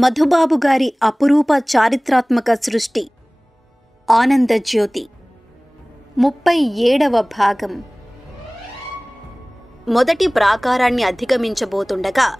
మధుబాబు గారి అపురూప చారిత్రాత్మక సృష్టి ఆనందజ్యోతి ముప్పై ఏడవ భాగం. మొదటి ప్రాకారాన్ని అధిగమించబోతుండగా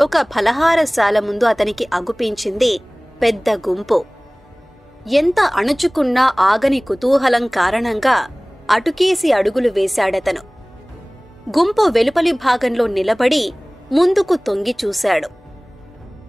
ఒక ఫలహారశాల ముందు అతనికి అగుపించింది పెద్ద గుంపు. ఎంత అణుచుకున్నా ఆగని కుతూహలం కారణంగా అటుకేసి అడుగులు వేశాడతను. గుంపు వెలుపలి భాగంలో నిలబడి ముందుకు తొంగి చూశాడు.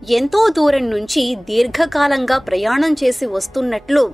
ఎంతో దూరం నుంచి దీర్ఘకాలంగా ప్రయాణం చేసి వస్తున్నట్లు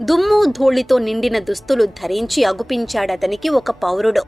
దుమ్ము ధూళితో నిండిన దుస్తులు ధరించి అగుపించాడతనికి ఒక పౌరుడు.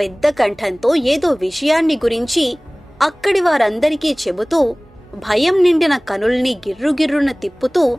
పెద్ద కంఠంతో ఏదో విషయాన్ని గురించి అక్కడి వారందరికీ చెబుతూ భయం నిండిన కనుల్ని గిర్రుగిర్రున తిప్పుతూ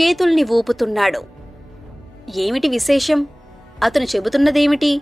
చేతుల్ని ఊపుతున్నాడు. ఏమిటి విశేషం? అతను చెబుతున్నదేమిటి?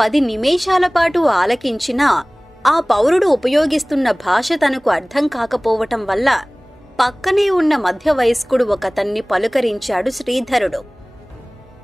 పది నిమేషాల పాటు ఆలకించినా ఆ పౌరుడు ఉపయోగిస్తున్న భాష తనకు అర్థం కాకపోవటం వల్ల పక్కనే ఉన్న మధ్య వయస్కుడు ఒకతన్ని పలుకరించాడు శ్రీధరుడు.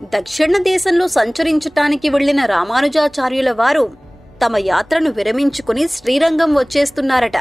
దక్షిణ దేశంలో సంచరించటానికి వెళ్ళిన రామానుజాచార్యుల వారు తమ యాత్రను విరమించుకుని శ్రీరంగం వచ్చేస్తున్నారట.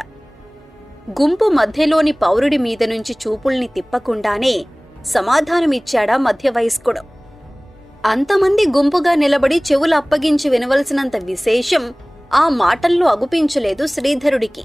గుంపు మధ్యలోని పౌరుడి మీద నుంచి చూపుల్ని తిప్పకుండానే సమాధానమిచ్చాడా మధ్య వయస్కుడు అంతమంది గుంపుగా నిలబడి చెవులు అప్పగించి వినవలసినంత విశేషం ఆ మాటల్లో అగుపించలేదు శ్రీధరుడికి.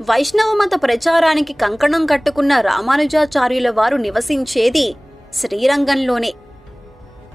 వైష్ణవమత ప్రచారానికి కంకణం కట్టుకున్న రామానుజాచార్యుల వారు నివసించేది శ్రీరంగంలోనే.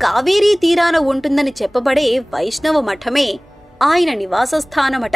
కావేరీ తీరాన ఉంటుందని చెప్పబడే వైష్ణవ మఠమే ఆయన నివాసస్థానమట.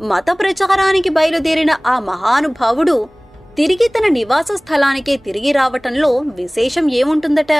మత ప్రచారానికి బయలుదేరిన ఆ మహానుభావుడు తిరిగి తన నివాస స్థలానికే తిరిగి రావటంలో విశేషం ఏముంటుందట?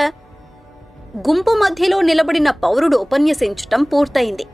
గుంపు మధ్యలో నిలబడిన పౌరుడు ఉపన్యసించటం పూర్తయింది.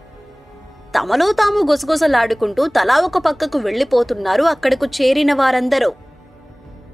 తమలో తాము గుసగుసలాడుకుంటూ తలా ఒక పక్కకు వెళ్ళిపోతున్నారు అక్కడకు చేరిన వారందరూ.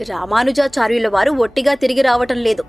రామానుజాచార్యుల వారు ఒట్టిగా తిరిగి రావటం లేదు.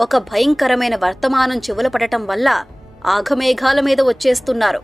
ఒక భయంకరమైన వర్తమానం చెవుల పడటం వల్ల ఆఘమేఘాల మీద వచ్చేస్తున్నారు.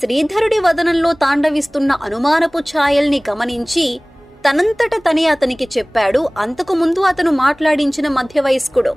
శ్రీధరుడి వదనంలో తాండవిస్తున్న అనుమానపు ఛాయల్ని గమనించి తనంతట తనే అతనికి చెప్పాడు అంతకు ముందు అతను మాట్లాడించిన మధ్యవయస్కుడు.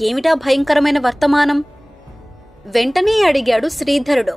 ఏమిటా భయంకరమైన వర్తమానం? వెంటనే అడిగాడు శ్రీధరుడు.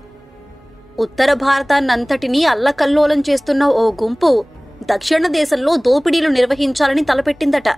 ఉత్తర భారతాన్నంతటినీ అల్లకల్లోలం చేస్తున్న ఓ గుంపు దక్షిణ దేశంలో దోపిడీలు నిర్వహించాలని తలపెట్టిందట.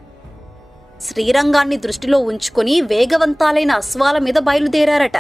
శ్రీరంగాన్ని దృష్టిలో ఉంచుకుని వేగవంతాలైన అశ్వాల మీద బయలుదేరారట.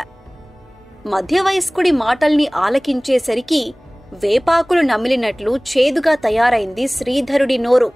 మధ్యవయస్కుడి మాటల్ని ఆలకించేసరికి వేపాకులు నమిలినట్లు చేదుగా తయారైంది శ్రీధరుడి నోరు.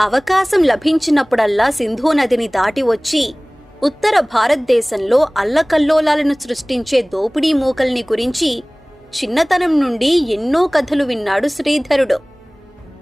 అవకాశం లభించినప్పుడల్లా సింధూ నదిని దాటి వచ్చి ఉత్తర భారతదేశంలో అల్లకల్లోలాలను సృష్టించే దోపిడీ మూకల్ని గురించి చిన్నతనం నుండి ఎన్నో కథలు విన్నాడు శ్రీధరుడు.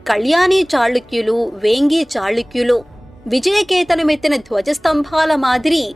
కళ్యాణి చాళుక్యులు వేంగి చాళుక్యులు విజయకేతనమెత్తిన ధ్వజస్తంభాల మాదిరి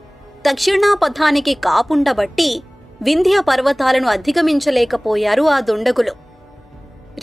దక్షిణాపథానికి కాపుండబట్టి వింధ్య పర్వతాలను అధిగమించలేకపోయారు ఆ దుండగులు.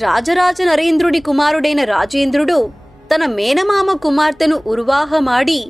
రాజరాజ నరేంద్రుడి కుమారుడైన రాజేంద్రుడు తన మేనమామ కుమార్తెను ఉర్వాహమాడి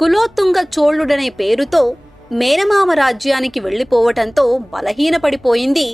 కులోత్తుంగ చోళుడనే పేరుతో మేనమామ రాజ్యానికి వెళ్ళిపోవటంతో బలహీనపడిపోయింది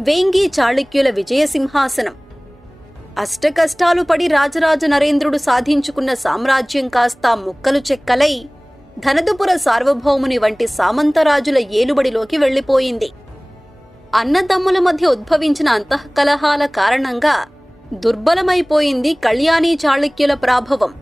వేంగి చాళుక్యుల విజయసింహాసనం అష్టకష్టాలు పడి రాజరాజ నరేంద్రుడు సాధించుకున్న సామ్రాజ్యం కాస్త ముక్కలు చెక్కలై ధనదుపుర సార్వభౌముని వంటి సామంతరాజుల ఏలుబడిలోకి వెళ్ళిపోయింది అన్నదమ్ముల మధ్య ఉద్భవించిన అంతఃకలహాల కారణంగా దుర్బలమైపోయింది కళ్యాణీ చాళుక్యుల ప్రాభవం.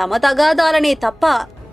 తమ తగాదాలనే తప్ప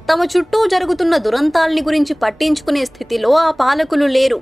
తమ చుట్టూ జరుగుతున్న దురంతాల్ని గురించి పట్టించుకునే స్థితిలో ఆ పాలకులు లేరు.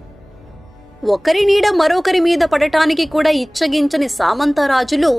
ఒకరి నీడ మరొకరి మీద పడటానికి కూడా ఇచ్చగించని సామంతరాజులు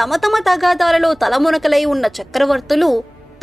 తమ తమ తగాదాలలో తలమునకలై ఉన్న చక్రవర్తులు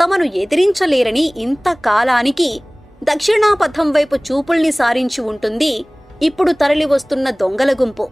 తమను ఎదిరించలేరని ఇంతకాలానికి దక్షిణాపథం వైపు చూపుల్ని సారించి ఉంటుంది ఇప్పుడు తరలి వస్తున్న దొంగల గుంపు.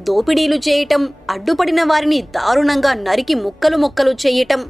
దోపిడీలు చేయటం అడ్డుపడిన వారిని దారుణంగా నరికి ముక్కలు ముక్కలు చేయటం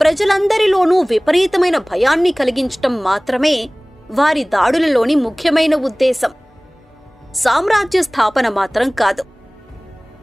ప్రజలందరిలోనూ విపరీతమైన భయాన్ని కలిగించటం మాత్రమే వారి దాడులలోని ముఖ్యమైన ఉద్దేశం. సామ్రాజ్య స్థాపన మాత్రం కాదు.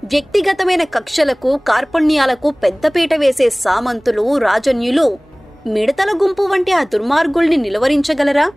వ్యక్తిగతమైన కక్షలకు కార్పణ్యాలకు పెద్దపీట వేసే సామంతులు రాజన్యులు మిడతల గుంపు వంటి ఆ దుర్మార్గుల్ని నిలువరించగలరా?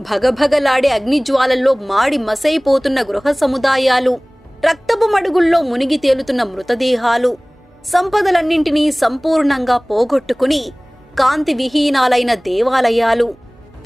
భగభగలాడే అగ్నిజ్వాలల్లో మాడి మసైపోతున్న గృహ సముదాయాలు రక్తపు మడుగుల్లో మునిగి తేలుతున్న మృతదేహాలు సంపదలన్నింటినీ సంపూర్ణంగా పోగొట్టుకుని కాంతి విహీనాలైన దేవాలయాలు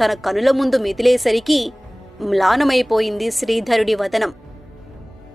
తన కనుల ముందు మెదిలేసరికి మ్లానమైపోయింది శ్రీధరుడి వదనం.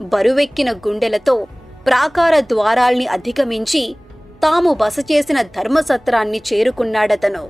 బరువెక్కిన గుండెలతో ప్రాకార ద్వారాల్ని అధిగమించి తాము బస చేసిన ధర్మసత్రాన్ని చేరుకున్నాడతను.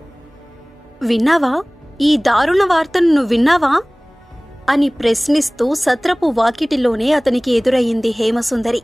విన్నావా? ఈ దారుణ వార్తను నువ్వు విన్నావా? అని ప్రశ్నిస్తూ సత్రపు వాకిటిలోనే అతనికి ఎదురయ్యింది హేమసుందరి.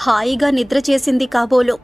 హాయిగా నిద్ర చేసింది కాబోలు.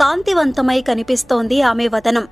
కాంతివంతమై కనిపిస్తోంది ఆమె వదనం.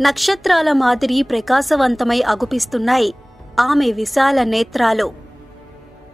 నక్షత్రాల మాదిరి ప్రకాశవంతమై అగుపిస్తున్నాయి ఆమె విశాల నేత్రాలు.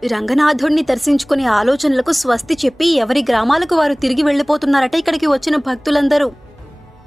రంగనాథుణ్ణి దర్శించుకునే ఆలోచనలకు స్వస్తి చెప్పి ఎవరి గ్రామాలకు వారు తిరిగి వెళ్ళిపోతున్నారట ఇక్కడికి వచ్చిన భక్తులందరూ.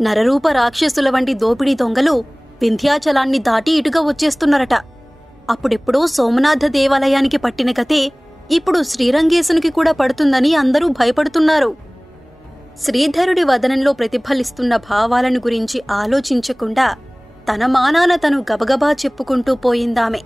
నరరూప రాక్షసుల వంటి దోపిడీ దొంగలు వింధ్యాచలాన్ని దాటి ఇటుగా వచ్చేస్తున్నారట. అప్పుడెప్పుడో సోమనాథ దేవాలయానికి పట్టిన కథే ఇప్పుడు శ్రీరంగేశునికి కూడా పడుతుందని అందరూ భయపడుతున్నారు. శ్రీధరుడి వదనంలో ప్రతిఫలిస్తున్న భావాలను గురించి ఆలోచించకుండా తన మానాన తను గబగబా చెప్పుకుంటూ పోయిందామె.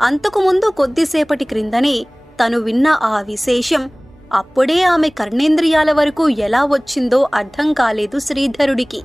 అంతకుముందు కొద్దిసేపటి క్రిందనే తను విన్న ఆ విశేషం అప్పుడే ఆమె కర్ణేంద్రియాల వరకు ఎలా వచ్చిందో అర్థం కాలేదు శ్రీధరుడికి.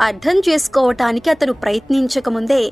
అర్థం చేసుకోవటానికి అతను ప్రయత్నించకముందే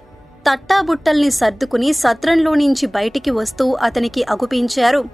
తట్టాబుట్టల్ని సర్దుకుని సత్రంలో నుంచి బయటికి వస్తూ అతనికి అగుపించారు.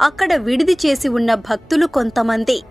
అక్కడ విడిది చేసి ఉన్న భక్తులు కొంతమంది.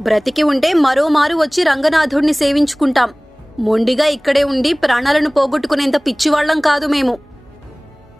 బ్రతికి ఉంటే మరోమారు వచ్చి రంగనాథుణ్ణి సేవించుకుంటాం. మొండిగా ఇక్కడే ఉండి ప్రాణాలను పోగొట్టుకునేంత పిచ్చివాళ్ళం కాదు మేము.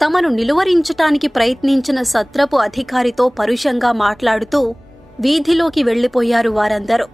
తమను నిలువరించటానికి ప్రయత్నించిన సత్రపు అధికారితో పరుషంగా మాట్లాడుతూ వీధిలోకి వెళ్ళిపోయారు వారందరూ.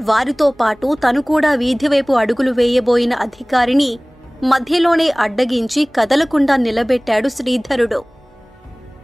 వారితో పాటు తను కూడా వీధివైపు అడుగులు వేయబోయిన అధికారిని మధ్యలోనే అడ్డగించి కదలకుండా నిలబెట్టాడు శ్రీధరుడు.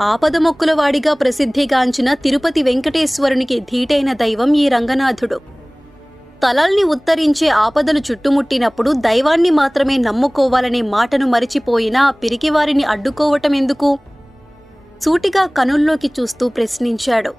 ఆపదమొక్కులవాడిగా ప్రసిద్ధిగాంచిన తిరుపతి వెంకటేశ్వరునికి ధీటైన దైవం ఈ రంగనాథుడు. తలల్ని ఉత్తరించే ఆపదలు చుట్టుముట్టినప్పుడు దైవాన్ని మాత్రమే నమ్ముకోవాలనే మాటను మరిచిపోయినా ఆ పిరికివారిని అడ్డుకోవటం ఎందుకు? సూటిగా కనుల్లోకి చూస్తూ ప్రశ్నించాడు.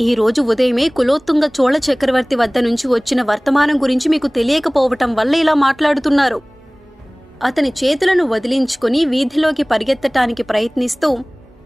ఈరోజు ఉదయమే కులోత్తుంగ చోళ చక్రవర్తి వద్ద నుంచి వచ్చిన వర్తమానం గురించి మీకు తెలియకపోవటం వల్ల ఇలా మాట్లాడుతున్నారు. అతని చేతులను వదిలించుకుని వీధిలోకి పరిగెత్తటానికి ప్రయత్నిస్తూ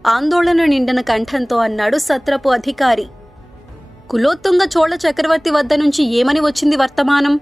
ఆందోళన నిండిన కంఠంతో అన్నాడు సత్రపు అధికారి. కులోత్తుంగ చోళ చక్రవర్తి వద్ద నుంచి ఏమని వచ్చింది వర్తమానం?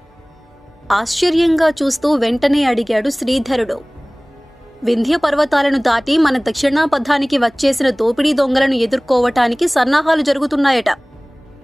ఆశ్చర్యంగా చూస్తూ వెంటనే అడిగాడు శ్రీధరుడు. వింధ్య పర్వతాలను దాటి మన దక్షిణాపథానికి వచ్చేసిన దోపిడీ దొంగలను ఎదుర్కోవటానికి సన్నాహాలు జరుగుతున్నాయట.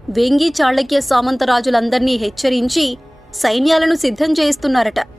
వెంగి చాళక్య సామంతరాజులందర్నీ హెచ్చరించి సైన్యాలను సిద్ధం చేయిస్తున్నారట.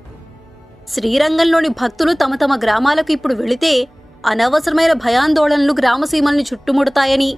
శ్రీరంగంలోని భక్తులు తమ తమ గ్రామాలకు ఇప్పుడు వెళితే అనవసరమైన భయాందోళనలు గ్రామసీమల్ని చుట్టుముడతాయని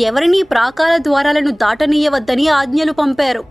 ఎవరినీ ప్రాకార ద్వారాలను దాటనీయవద్దని ఆజ్ఞలు పంపారు.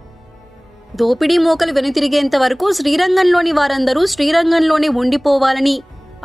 దోపిడీ మోకలు వెనుతిరిగేంత వరకు శ్రీరంగంలోని వారందరూ శ్రీరంగంలోనే ఉండిపోవాలని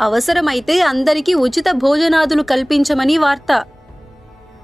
అవసరమైతే అందరికీ ఉచిత భోజనాదులు కల్పించమని వార్త.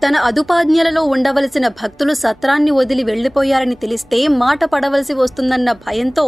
తన అదుపాజ్ఞలలో ఉండవలసిన భక్తులు సత్రాన్ని వదిలి వెళ్ళిపోయారని తెలిస్తే మాట పడవలసి వస్తుందన్న భయంతో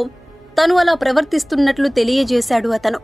తను అలా ప్రవర్తిస్తున్నట్లు తెలియజేశాడు అతను.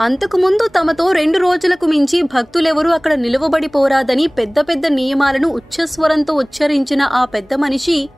అంతకుముందు తమతో రెండు రోజులకు మించి భక్తులెవరూ అక్కడ నిలువబడిపోరాదని పెద్ద పెద్ద నియమాలను ఉచ్చస్వరంతో ఉచ్చరించిన ఆ పెద్ద మనిషి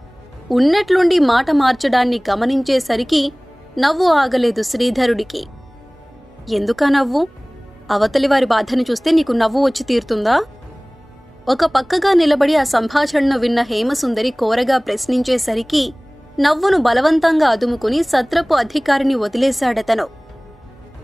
ఉన్నట్లుండి మాట మార్చడాన్ని గమనించేసరికి నవ్వు ఆగలేదు శ్రీధరుడికి. ఎందుకా నవ్వు? అవతలి వారి బాధను చూస్తే నీకు నవ్వు వచ్చి తీరుతుందా? ఒక పక్కగా నిలబడి ఆ సంభాషణను విన్న హేమసుందరి కోరగా ప్రశ్నించేసరికి నవ్వును బలవంతంగా అదుముకుని సత్రపు అధికారిని వదిలేశాడతను.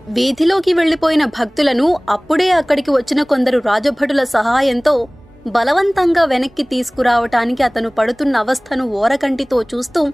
వీధిలోకి వెళ్ళిపోయిన భక్తులను అప్పుడే అక్కడికి వచ్చిన కొందరు రాజభటుల సహాయంతో బలవంతంగా వెనక్కి తీసుకురావటానికి అతను పడుతున్న అవస్థను ఓరకంటితో చూస్తూ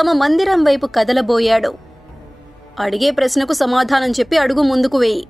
తమ మందిరం వైపు కదలబోయాడు. అడిగే ప్రశ్నకు సమాధానం చెప్పి అడుగు ముందుకు వేయి.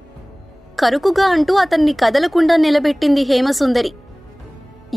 కరుకుగా అంటూ అతన్ని కదలకుండా నిలబెట్టింది హేమసుందరి.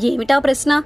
ఏమిటా ప్రశ్న?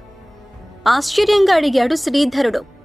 ఆశ్చర్యంగా అడిగాడు శ్రీధరుడు.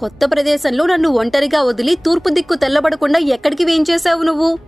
కొత్త ప్రదేశంలో నన్ను ఒంటరిగా వదిలి తూర్పు దిక్కు తెల్లబడకుండా ఎక్కడికి వేయించేశావు నువ్వు?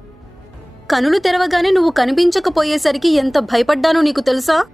కనులు తెరవగానే నువ్వు కనిపించకపోయేసరికి ఎంత భయపడ్డానో నీకు తెలుసా?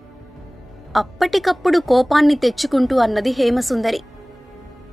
అప్పటికప్పుడు కోపాన్ని తెచ్చుకుంటూ అన్నది హేమసుందరి.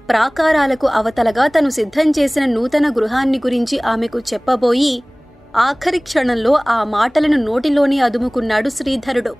ప్రాకారాలకు అవతలగా తను సిద్ధం చేసిన నూతన గృహాన్ని గురించి ఆమెకు చెప్పబోయి ఆఖరి క్షణంలో ఆ మాటలను నోటిలోనే అదుముకున్నాడు శ్రీధరుడు.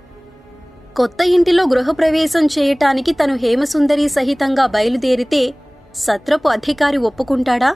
కొత్త ఇంటిలో గృహప్రవేశం చేయటానికి తను హేమసుందరి సహితంగా బయలుదేరితే సత్రపు అధికారి ఒప్పుకుంటాడా?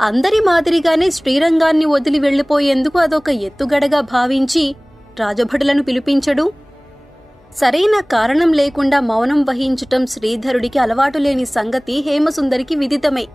అందరి మాదిరిగానే శ్రీరంగాన్ని వదిలి వెళ్ళిపోయేందుకు అదొక ఎత్తుగడగా భావించి రాజభటులను పిలిపించడు? సరైన కారణం లేకుండా మౌనం వహించటం శ్రీధరుడికి అలవాటు లేని సంగతి హేమసుందరికి విదితమే.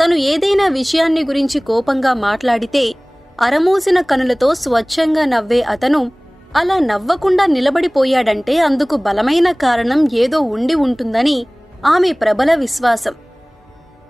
తను ఏదైనా విషయాన్ని గురించి కోపంగా మాట్లాడితే అరమూసిన కనులతో స్వచ్ఛంగా నవ్వే అతను అలా నవ్వకుండా నిలబడిపోయాడంటే అందుకు బలమైన కారణం ఏదో ఉండి ఉంటుందని ఆమె ప్రబల విశ్వాసం.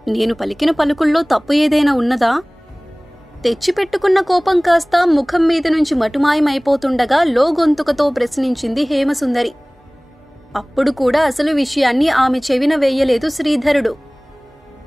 నేను పలికిన పలుకుల్లో తప్పు ఏదైనా ఉన్నదా? తెచ్చిపెట్టుకున్న కోపం కాస్త ముఖం మీద నుంచి మటుమాయమైపోతుండగా లోగొంతుకతో ప్రశ్నించింది హేమసుందరి. అప్పుడు కూడా అసలు విషయాన్ని ఆమె చెవిన వేయలేదు శ్రీధరుడు.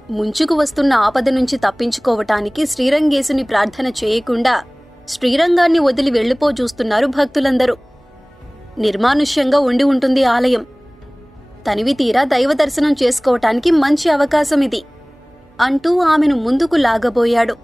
ముంచుకు వస్తున్న ఆపద నుంచి తప్పించుకోవటానికి శ్రీరంగేశుని ప్రార్థన చేయకుండా శ్రీరంగాన్ని వదిలి వెళ్ళిపో చూస్తున్నారు భక్తులందరూ. నిర్మానుష్యంగా ఉండి ఉంటుంది ఆలయం. తనివి తీరా దైవ దర్శనం చేసుకోవటానికి మంచి అవకాశం ఇది అంటూ ఆమెను ముందుకు లాగబోయాడు.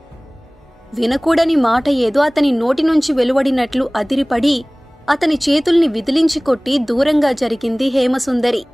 వినకూడని మాట ఏదో అతని నోటి నుంచి వెలువడినట్లు అదిరిపడి అతని చేతుల్ని విదిలించి కొట్టి దూరంగా జరిగింది హేమసుందరి.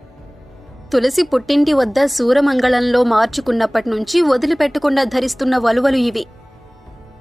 తులసి పుట్టింటి వద్ద సూరమంగళంలో మార్చుకున్నప్పటి నుంచి వదిలిపెట్టకుండా ధరిస్తున్న వలువలు ఇవి.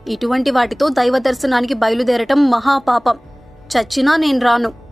ఇటువంటి వాటితో దైవ దర్శనానికి బయలుదేరటం మహాపాపం. చచ్చినా నేను రాను.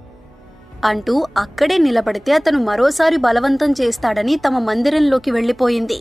అంటూ అక్కడే నిలబడితే అతను మరోసారి బలవంతం చేస్తాడని తమ మందిరంలోకి వెళ్ళిపోయింది.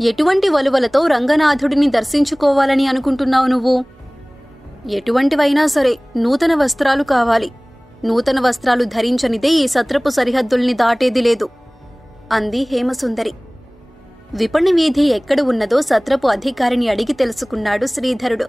ఎటువంటి వలువలతో రంగనాథుడిని దర్శించుకోవాలని అనుకుంటున్నావు నువ్వు? ఎటువంటివైనా సరే నూతన వస్త్రాలు కావాలి. నూతన వస్త్రాలు ధరించనిదే ఈ సత్రపు సరిహద్దుల్ని దాటేది లేదు. అంది హేమసుందరి. విపణి వీధి ఎక్కడ ఉన్నదో సత్రపు అధికారిని అడిగి తెలుసుకున్నాడు శ్రీధరుడు.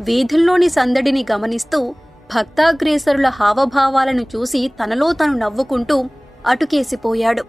వీధుల్లోని సందడిని గమనిస్తూ భక్తాగ్రేసరుల హావభావాలను చూసి తనలో తను నవ్వుకుంటూ అటుకేసిపోయాడు.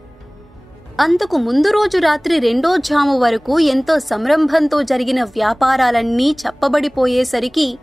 అంతకు ముందు రోజు రాత్రి రెండో జాము వరకు ఎంతో సంరంభంతో జరిగిన వ్యాపారాలన్నీ చెప్పబడిపోయేసరికి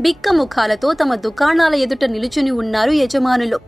బిక్కముఖాలతో తమ దుకాణాల ఎదుట నిలుచుని ఉన్నారు యజమానులు.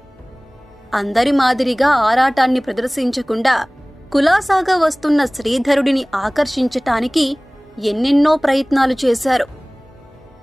అందరి మాదిరిగా ఆరాటాన్ని ప్రదర్శించకుండా కులాసాగా వస్తున్న శ్రీధరుడిని ఆకర్షించటానికి ఎన్నెన్నో ప్రయత్నాలు చేశారు.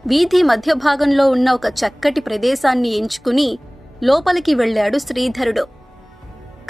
వీధి మధ్య భాగంలో ఉన్న ఒక చక్కటి ప్రదేశాన్ని ఎంచుకుని లోపలికి వెళ్ళాడు శ్రీధరుడు.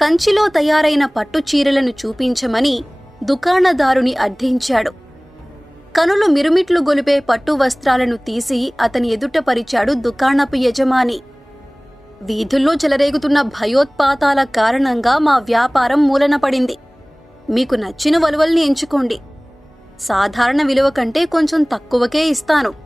కంచిలో తయారైన పట్టు చీరలను చూపించమని దుకాణదారుని అర్థించాడు. కనులు మిరుమిట్లు గొలిపే పట్టు వస్త్రాలను తీసి అతని ఎదుట పరిచాడు దుకాణపు యజమాని. వీధుల్లో చెలరేగుతున్న భయోత్పాతాల కారణంగా మా వ్యాపారం మూలనపడింది. మీకు నచ్చిన వలువల్ని ఎంచుకోండి. సాధారణ విలువ కంటే కొంచెం తక్కువకే ఇస్తాను.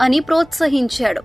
అని ప్రోత్సహించాడు.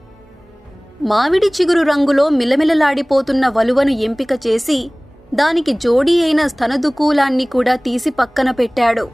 మామిడి చిగురు రంగులో మిలమిలలాడిపోతున్న వలువను ఎంపిక చేసి దానికి జోడీ అయిన స్తనదుకూలాన్ని కూడా తీసి పక్కన పెట్టాడు.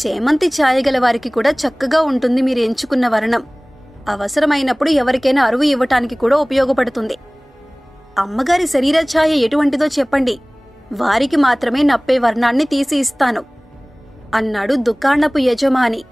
చేమంతి ఛాయగల వారికి కూడా చక్కగా ఉంటుంది మీరు ఎంచుకున్న వర్ణం. అవసరమైనప్పుడు ఎవరికైనా అరువు ఇవ్వటానికి కూడా ఉపయోగపడుతుంది. అమ్మగారి శరీర ఛాయ ఎటువంటిదో చెప్పండి. వారికి మాత్రమే నప్పే వర్ణాన్ని తీసి ఇస్తాను. అన్నాడు దుకాణపు యజమాని.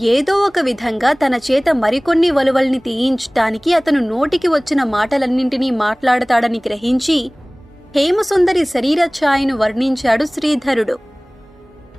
ఏదో ఒక విధంగా తన చేత మరికొన్ని వలువల్ని తీయించటానికి అతను నోటికి వచ్చిన మాటలన్నింటినీ మాట్లాడతాడని గ్రహించి హేమసుందరి శరీర ఛాయను వర్ణించాడు శ్రీధరుడు.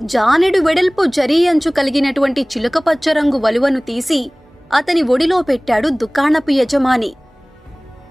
జానెడు వెడల్పు జరీ అంచు కలిగినటువంటి చిలుకపచ్చ రంగు వలువను తీసి అతని ఒడిలో పెట్టాడు దుకాణపు యజమాని.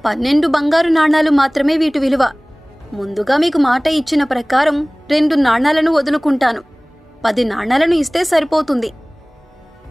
పన్నెండు బంగారు నాణాలు మాత్రమే వీటి విలువ. ముందుగా మీకు మాట ఇచ్చిన ప్రకారం రెండు నాణాలను వదులుకుంటాను. పది నాణాలను ఇస్తే సరిపోతుంది.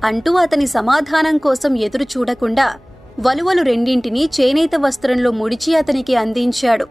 అంటూ అతని సమాధానం కోసం ఎదురు చూడకుండా వలువలు రెండింటినీ చేనేత వస్త్రంలో ముడిచి అతనికి అందించాడు.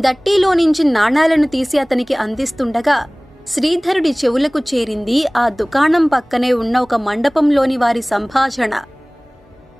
దట్టీలో నుంచి నాణాలను తీసి అతనికి అందిస్తుండగా శ్రీధరుడి చెవులకు చేరింది ఆ దుకాణం పక్కనే ఉన్న ఒక మండపంలోని వారి సంభాషణ.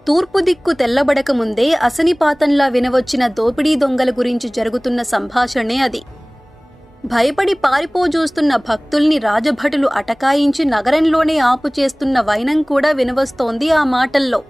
తూర్పు దిక్కు తెల్లబడక ముందే అసనిపాతంలా వినవచ్చిన దోపిడీ దొంగల గురించి జరుగుతున్న సంభాషణే అది. భయపడి పారిపోజూస్తున్న భక్తుల్ని రాజభటులు అటకాయించి నగరంలోనే ఆపు చేస్తున్న వైనం కూడా వినవస్తోంది ఆ మాటల్లో.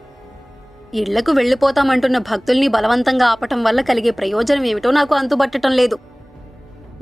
ఇళ్ళకు వెళ్ళిపోతామంటున్న భక్తుల్ని బలవంతంగా ఆపటం వల్ల కలిగే ప్రయోజనం ఏమిటో నాకు అంతుబట్టడం లేదు.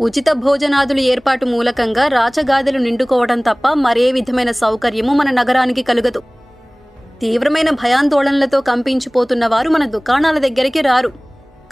ఉచిత భోజనాదులు ఏర్పాటు మూలకంగా రాచగాదెలు నిండుకోవడం తప్ప మరే విధమైన సౌకర్యము మన నగరానికి కలుగదు. తీవ్రమైన భయాందోళనలతో కంపించిపోతున్న వారు మన దుకాణాల దగ్గరికి రారు.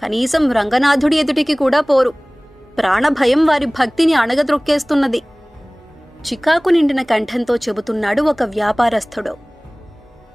కనీసం రంగనాథుడి ఎదుటికి కూడా పోరు. ప్రాణభయం వారి భక్తిని అణగద్రొక్కేస్తున్నది చికాకు నిండిన కంఠంతో చెబుతున్నాడు ఒక వ్యాపారస్థుడు.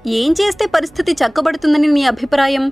ఏం చేస్తే పరిస్థితి చక్కబడుతుందని నీ అభిప్రాయం?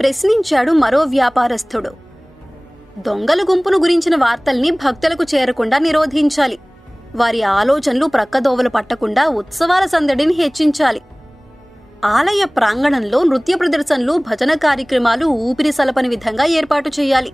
ప్రశ్నించాడు మరో వ్యాపారస్థుడు. దొంగల గుంపును గురించిన వార్తల్ని భక్తులకు చేరకుండా నిరోధించాలి. వారి ఆలోచనలు ప్రక్కదోవలు పట్టకుండా ఉత్సవాల సందడిని హెచ్చించాలి. ఆలయ ప్రాంగణంలో నృత్య ప్రదర్శనలు భజన కార్యక్రమాలు ఊపిరి సలపని విధంగా ఏర్పాటు చేయాలి.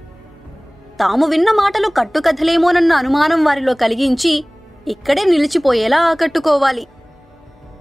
తాము విన్న మాటలు కట్టుకథలేమోనన్న అనుమానం వారిలో కలిగించి ఇక్కడే నిలిచిపోయేలా ఆకట్టుకోవాలి.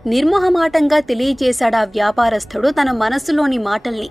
నిర్మోహమాటంగా తెలియజేశాడా వ్యాపారస్తుడు తన మనసులోని మాటల్ని.